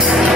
Thanks.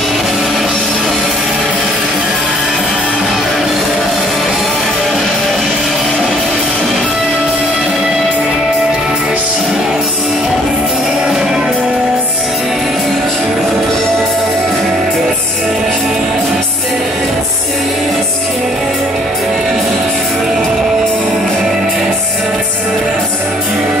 Must you